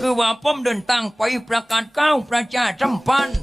คือว่าผมเดินทางไปประกาศก้าวประชาสัมพันธ์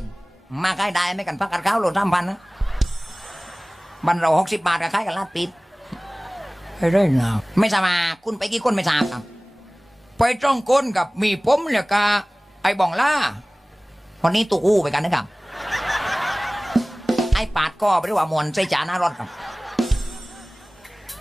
มาขายได้ไม่กันพักกันข้าวโหลดสามพันนะบันเราหกสิบบาทก็ขายกันลาดปิดให้ได้นะไม่ทราบมาคุณไปกี่คนไม่ทราบครับ ไปจ้องก้นกับมีผมเนี่ยกาไอ้บองล่าคนนี้ตุกอู้ไปกันนะครับ ไอ้ปาดก็ไปด้วยว่ามวนใส่จานหน้ารถครับ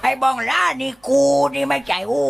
ไอ้บองล่านี่กูนี่ไม่ใจอู้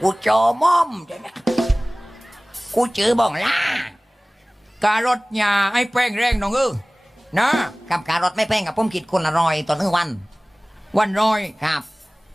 กูโจม่อมเดี๋ยวนะ กูจื้อบองล่าการถยาไอ้แป้งแรงน้องเออนะกับการรถไม่แพงกับผมคิดคนละร้อยต่อหนึ่งวัน วันรอยครับ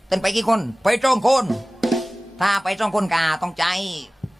เต้นไปกี่คน ไปจ้องคน ถ้าไปสองคนกาต้องใจ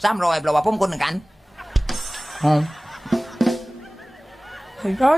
ซ้ำรอยเพราะว่าผมคนหนึ่งกันให้ได้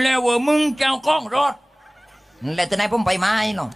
แล้วว่ามึงเจ้าก้องรถแล้วจะไหนผมไปไม้เนาะ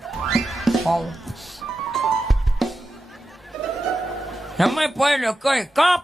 ทำไมไปแล้วก้อยกลับ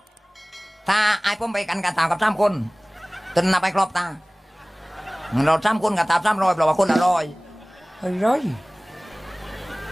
ถ้าไอ้ผมไปกันกันตามกับสามคนเต้นนับไปครอบตา เราสามคนกับตามสามรอยเพราะว่าคนละร้อยให้ได้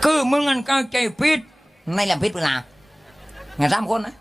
คือมึงอันก้าใจผิดในแหลมพิษเวลาไงสามคนนะ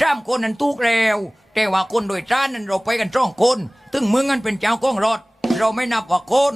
สามคนนั้นตุกแล้ว แต่ว่าคนโดยสารนั้นเราไปกันสองคนถึงมึงอันเป็นเจ้าก้องรถเราไม่นับว่าคน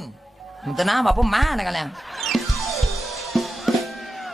มันจะน้าว่าผมมานะกันแล้ว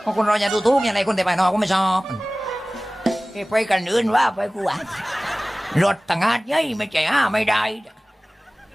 เพราะคนเราอย่าดูทุกอย่างไรคนแต่ไปนอกก็ไม่ชอบ ไปกันอื่นว่าไปกูอะรถต่างหากยัยไม่ใจห้าไม่ได้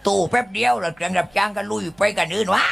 ตู้แป๊บเดียวเราเครื่องดับจ้างกันลุยไปกันอื่นว่า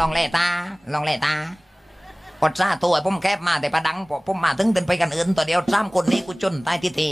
ลองแล่ตา ลองแล่ตากดซาตัวผมแคบมาแต่ประดังผมมาถึงเดินไปกันอื่นตัวเดียวสามคนนี้กูจนตายทีที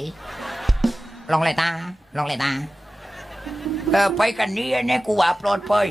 ลองแล่ตา ลองแล่ตาเออไปกันนี้เนี่ยกูว่าปลอดภัย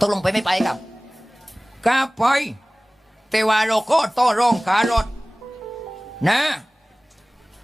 ตกลงไปไม่ไปครับกล้าไป แต่ว่าเราก็ต่อรองการถนะ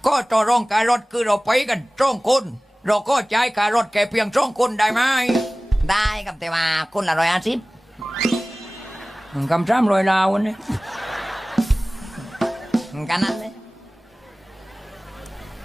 ก็ต่อรองการถคือเราไปกันจ้องคนเราก็จ่ายการถแค่เพียงจ้องคนได้ไหมได้ครับแต่ว่าคนละร้อยอาสิบคำซ้ำรอยลาวนี่กันนั้นเลย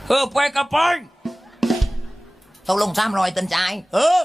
เออไปกับไปตกลงสามร้อยเตือนใจายเออ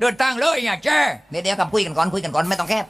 เดินทางเลยอย่าแจ้เดี๋ยวเดี๋ยวกับคุยกันก่อนคุยกันก่อนไม่ต้องแคบ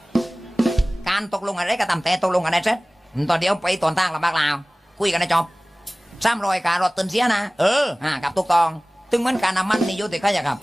การตกลงอะไรก็ตามแต่ตกลงกันได้เสร็จตอนเดียวไปตอนตั้งลำบากลาวคุยกันในจอบสามรอยการรถเตือนเสียนะ เอออ่ากับตุกตอง ถึงเหมือนการน้ำมันนี่ยุติก็อย่าครับ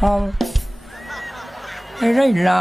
เอาให้ได้เรา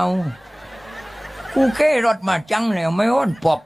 กูแค่รถมาจังแล้วไม่อ้อนปบ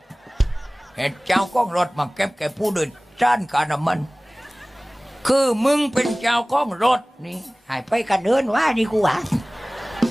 เหตุเจ้าก้องรถมาเก็บแก่ผู้โดยสารการน้ำมัน คือมึงเป็นเจ้าก้องรถนี่หายไปกันเดินว่านี่กูหว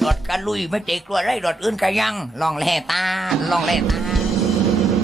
รถกันลุยไม่เจกลัวไรรถอื่นกันยัง ลองแล่ตา ลองแล่ตา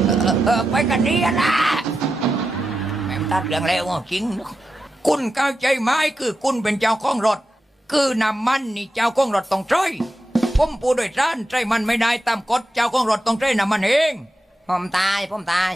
เออเออไปกันนี่นะแม่งตัดเรื่องแล้วจริงนะคุณเข้าใจไหมคือคุณเป็นเจ้าของรถ คือนำมันนี่เจ้าของรถต้องใช้ผมผู้โดยสารใช้มันไม่ได้ตามกฎเจ้าของรถต้องใช้น้ำมันเองผมตายผมตาย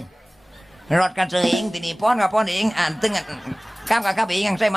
รถกันเสือเองทีนี้ป้อนกับป้อนเองอ่านตึงอะข้ามกับข้ามเองยังใช่ไหม